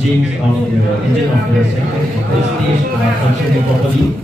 engines of the engine of the stage are functioning properly.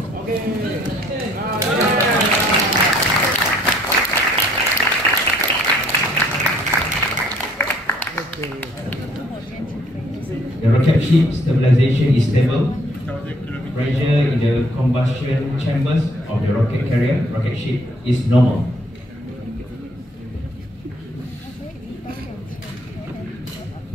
The rocket ship stabilization is stable. Pressure in the combustion chambers of the rocket carrier, rocket ship is normal.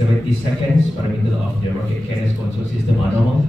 Seventy seconds parameter of the rocket carrier's control system are normal.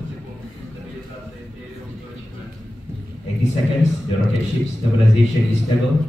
80 seconds, the rocket ship stabilization is stable.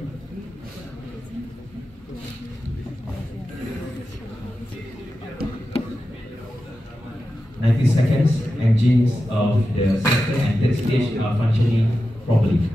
Ninety seconds, engines of the second and third stage are functioning properly.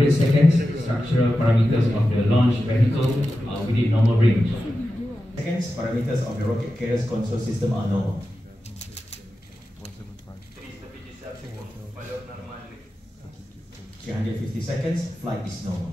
Hundred seconds, structural parameters of the launch vehicle are within normal range. Seconds, parameters of the rocket carrier's control system are normal. 350 seconds, flight is normal.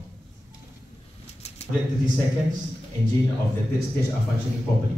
130 seconds, engine of the third stage are functioning properly.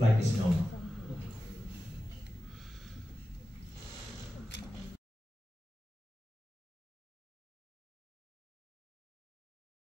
Flight is normal.